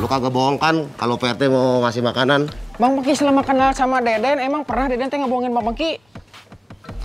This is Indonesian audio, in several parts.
Lu kagak bohong kan kalau PRT mau ngasih makanan? Bang Meki selama kenal sama Deden, emang pernah Deden teh ngebohongin Bang Meki?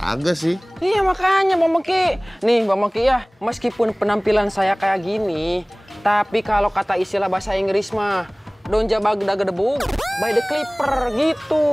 Kagak sih. Iya makanya Bang Meki. Nih Bang Meki ya, meskipun penampilan saya kayak gini, tapi kalau kata istilah bahasa Inggris mah, don't jabag gedebug by the clipper gitu.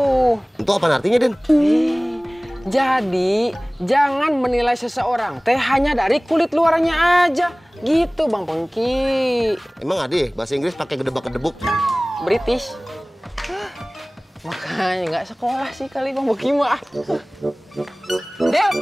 Itu apa artinya, Den? Jadi, jangan menilai seseorang teh hanya dari kulit luarnya aja. Gitu Bang Pengki. Emang ada ya bahasa Inggris pakai gedebak-gedebuk? British. Makanya nggak sekolah sih kali Bang Pengki mah. Del.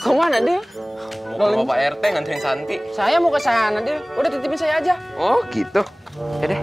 Ke mana Del? Mau ke Pak RT nganterin Santi. Saya mau ke sana Del. Udah titipin saya aja. Oh gitu. Ya deh.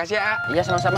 Makasih ya, A. Iya sama-sama.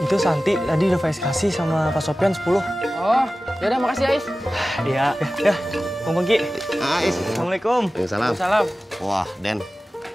Itu Santi tadi udah Faiz kasih sama Pak Sopian 10. Oh, yaudah makasih Ais. Iya, ya, ya. Bang Bangki. Ais. Assalamualaikum. Waalaikumsalam. Salam. Wah, Den.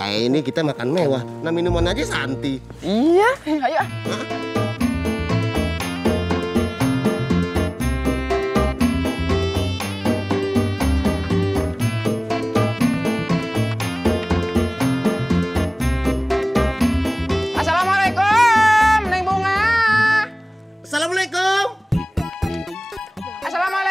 Kayak ini kita makan mewah. Nah minuman aja Santi. Iya, ayo. Assalamualaikum,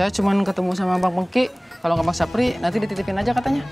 saya cuma ketemu sama Bang Pengki. Kalau nggak Bang Sapri, nanti dititipin aja katanya.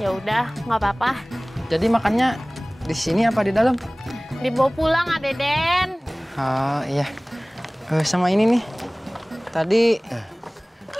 Ya udah, nggak apa-apa. Jadi makannya di sini apa di dalam? Dibawa pulang, ah, Deden. Oh iya. Eh, sama ini nih. Tadi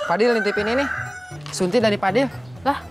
Padil nitipin ini. Sunti dari Padil. Lah,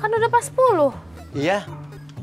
kan udah pas 10. Iya,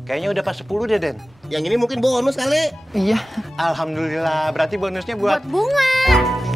kayaknya udah pas 10 deh, Den. Yang ini mungkin bonus kali. Iya. Alhamdulillah, berarti bonusnya buat... Buat bunga.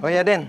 Oh ya, Den.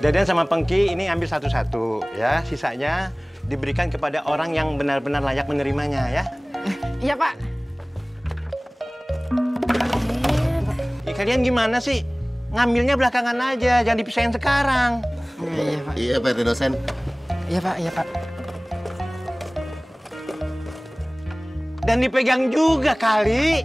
Deden sama Pengki ini ambil satu-satu, ya. Sisanya diberikan kepada orang yang benar-benar layak menerimanya, ya. Iya, Pak. Ih, kalian gimana sih? Ngambilnya belakangan aja, jangan dipisahin sekarang. Iya, Pak. Iya, PRT dosen. Iya, Pak. Iya, Pak. Dan dipegang juga kali.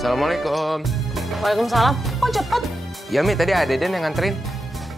Assalamualaikum. Waalaikumsalam. Kok cepet? Ya Mi, tadi ada Deden yang nganterin.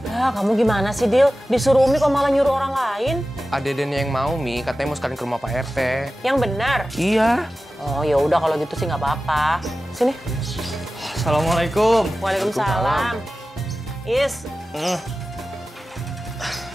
Ya, kamu gimana sih, Dil? Disuruh Umi kok malah nyuruh orang lain? Ada Deden yang mau Mi, katanya mau sekalian ke rumah Pak RT. Yang benar. Iya. Oh, ya udah kalau gitu sih nggak apa-apa. Sini. Assalamualaikum. Waalaikumsalam. Is.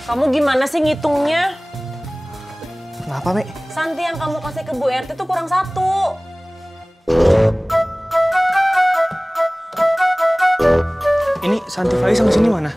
Kamu gimana sih ngitungnya? Kenapa, Mi? Santi yang kamu kasih ke Bu RT tuh kurang satu. Ini Santi Faiz sama sini mana?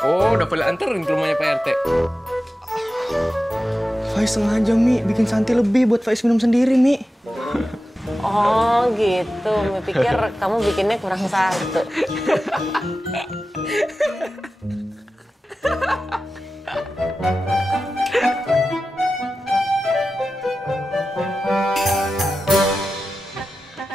Oh, udah pada anterin ke rumahnya Pak RT. Faiz sengaja, Mi. Bikin Santi lebih buat Faiz minum sendiri, Mi. Oh gitu, Umi pikir kamu bikinnya kurang satu. Nah,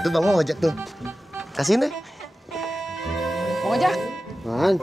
tuh Bang mau ngajak tuh. Kasihin deh. Bang Ojak. Man.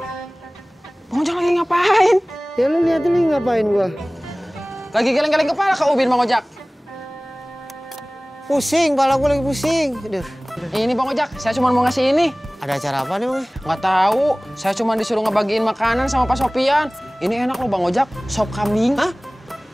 Bang Ojak lagi ngapain? Ya lu lihat ini ngapain gua? Lagi geleng-geleng kepala ke Ubin, Bang Ojak. Pusing, kepala gue lagi pusing. Aduh, Ini Bang Ojak, saya cuma mau ngasih ini. ada acara apa nih, Bang? Nggak tahu, saya cuma disuruh ngebagiin makanan sama Pak Sopian. Ini enak loh Bang Ojak, sop kambing. Hah?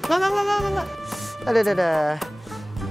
Nggak, nggak, nggak, nggak, nggak. Ada, ada, ada.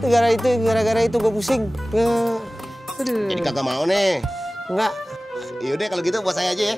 Itu gara itu, gara-gara itu gue pusing. Aduh. Jadi kagak mau nih. Nggak. Yaudah kalau gitu buat saya aja ya.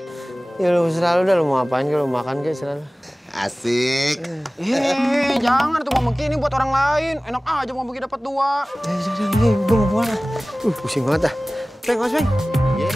Ya lu selalu dah, lu mau apain kalau makan kayak selalu. Asik. Eh, jangan tuh Meki, ini buat orang lain. Enak aja Bang Meki dapat dua. Eh, jadi ini gue mau pulang. Uh, pusing banget dah. Peng, mas, Peng. Iya.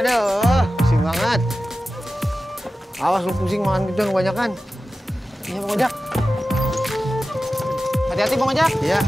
Aduh, pusing banget. Awas lu pusing makan gitu yang kebanyakan. Iya Bang Ojak. Hati-hati Bang Ojak. Iya.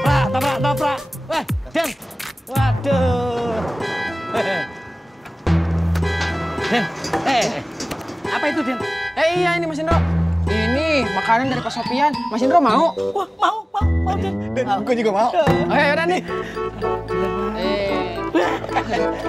Prak, tabrak, tabrak. Wah, eh, Den. Waduh. Den, eh. Apa itu, Den? Eh iya ini Mas Indro. Ini makanan dari Pak Sopian. Mas Indro mau? Wah, mau, mau, mau, Den. Den, gue juga mau. Oke, oh, ya, nih. Eh. eh.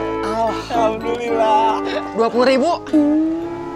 Alhamdulillah. Dua puluh ribu.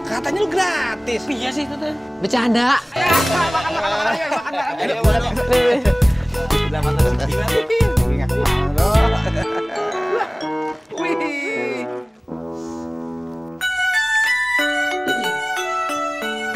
Katanya lu gratis. Iya sih tante. Bercanda.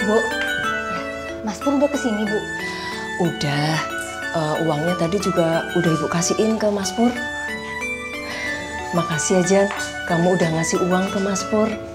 Bu, Mas Pur udah ke sini, Bu? Udah. Eh, uangnya tadi juga udah Ibu kasihin ke Mas Pur. Makasih aja, kamu udah ngasih uang ke Mas Pur.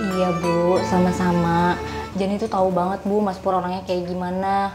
Iya bu, sama-sama. Jani tuh tahu banget bu, Mas Pur orangnya kayak gimana.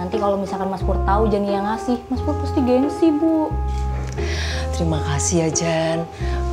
Nanti kalau misalkan Mas Pur tahu Jani yang ngasih, Mas Pur pasti gengsi bu. Terima kasih ya Jan.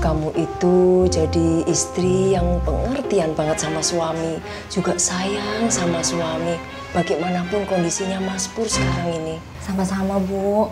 Kamu itu jadi istri yang pengertian banget sama suami. Juga sayang sama suami. Bagaimanapun kondisinya Mas Pur sekarang ini. Sama-sama bu.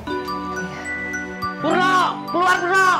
Purno, keluar Purno.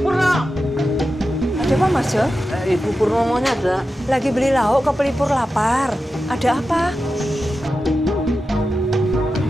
Purno. Ada apa Mas Jo? Ibu Purnomonya ada. Lagi beli lauk ke pelipur lapar. Ada apa?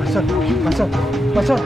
Masuk, masuk, masuk.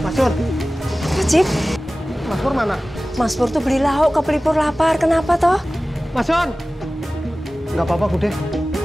Masuk. Wajib. Mas Pur mana? Mas Pur tuh beli lauk ke pelipur lapar. Kenapa toh? Mason. Enggak apa-apa, Bude.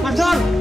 Mason.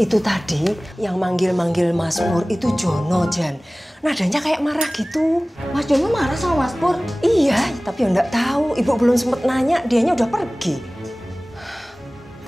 Itu tadi yang manggil-manggil Mas Pur itu Jono Jan. Nadanya kayak marah gitu. Mas Jono marah sama Mas Pur. Iya, tapi ya nggak tahu. Ibu belum sempet nanya, dianya udah pergi.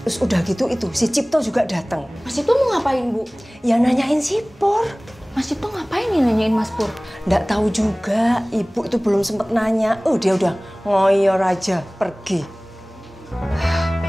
Terus udah gitu itu, si Cipto juga datang. Mas itu mau ngapain bu? Ya nanyain si Pur. Mas itu ngapain nih nanyain Mas Pur? Nggak tahu juga, ibu itu belum sempet nanya. Oh dia udah ngoyor aja, pergi.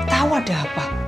Tahu ada apa?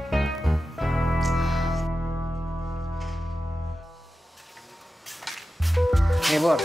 Nih, Bor.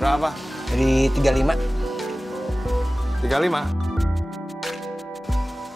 Berapa? Jadi 35. 35?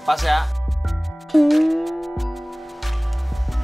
Pas ya?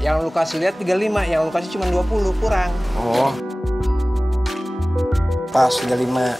Yang lu kasih lihat 35, yang lu kasih cuma 20, kurang. Oh. Pas 35.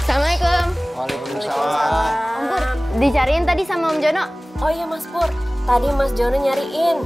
Assalamualaikum. Waalaikumsalam. Om Pur, dicariin tadi sama Om Jono. Oh iya Mas Pur, tadi Mas Jono nyariin.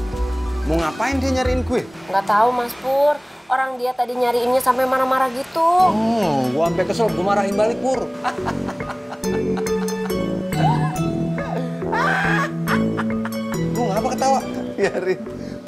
Mau ngapain dia nyariin gue? Nggak tahu Mas Pur, orang dia tadi nyariinnya sampai marah-marah gitu. Hmm, gua sampai kesel, gua marahin balik, Pur. Lu ngapa ketawa? Biarin,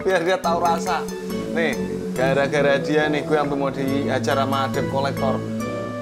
biar dia tahu rasa. Nih, gara-gara dia nih gue sampai mau diajar sama debt kolektor.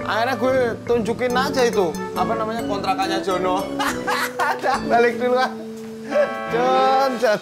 Akhirnya gue tunjukin aja itu, apa namanya kontrakannya Jono. Dah, balik dulu ah. Jon, Jon.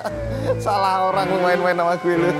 Salah orang lu main-main sama gue lu.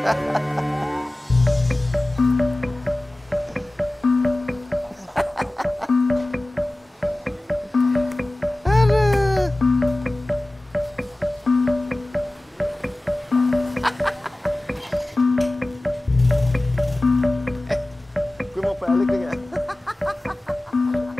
Nih ya.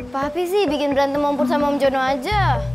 Papi sih bikin berantem Om Pur sama Om Jono aja.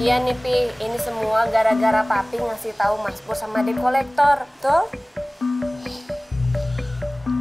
Iya nih Pi, ini semua gara-gara Papi ngasih tahu Mas Pur sama dep kolektor, tuh?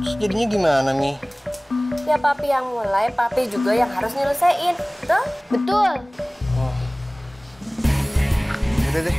Terus jadinya gimana, Mi? Ya Papi yang mulai, Papi juga yang harus nyelesain, tuh? Betul. Udah deh,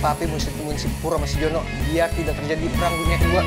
Papi mesti temuin si Pur sama si Jono biar tidak terjadi perang dunia kedua.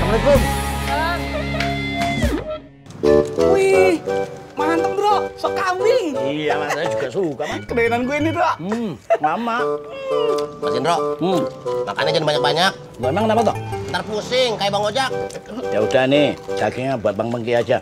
Assalamualaikum. Wih, mantap bro, sok kambing. Iya, mas saya juga suka, mas. Kedenan gue ini bro. Hmm, mama. Mas Indro, Hmm, makannya jangan banyak-banyak. Loh, emang kenapa toh? Ntar pusing kayak Bang Ojak. Ya udah nih, dagingnya buat Bang Bengki aja.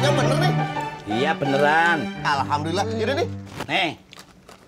Yang bener nih. Iya beneran. Alhamdulillah. Yaudah nih. Nih,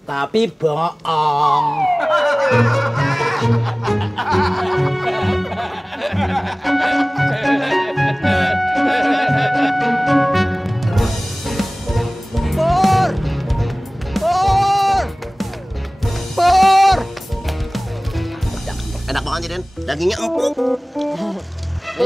tapi bohong.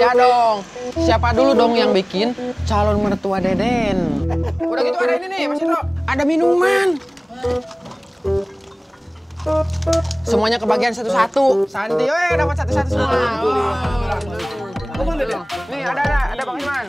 Iya dong. Siapa dulu dong yang bikin calon mertua Deden? Udah gitu ada ini nih, Mas Indro. Ada minuman. Semuanya kebagian satu-satu. Santi, weh dapat satu-satu semua. Nih ada ada ada Bang Iman.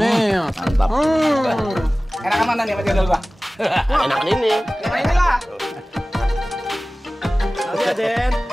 Nih, Mantap. Hmm. Enak mana nih Pak Jendol, Pak? Enak ini. Nah inilah. Oke, Den.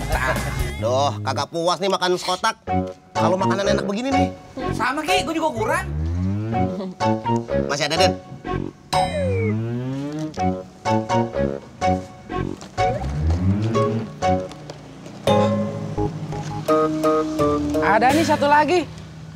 Man. Mantap. Duh, kagak puas nih makan sekotak. Kalau makanan enak begini nih. Sama Ki, gue juga kurang. Masih ada, Den? Ada nih satu lagi.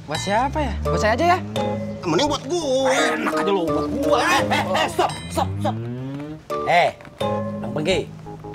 Buat siapa ya? Buat saya aja ya. Mending buat gue. Enak aja lu buat gua. Eh, eh, eh, stop, stop, stop. Eh, Bang Pengki,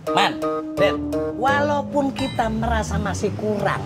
Man, Den, walaupun kita merasa masih kurang,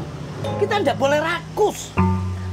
kita tidak boleh rakus.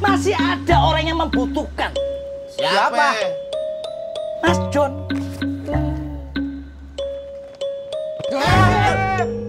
Masih ada orang yang membutuhkan. Siapa? Mas John.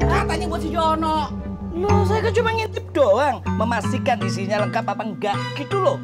Katanya buat si Jono. Loh, saya kan cuma ngintip doang, memastikan isinya lengkap apa enggak gitu loh.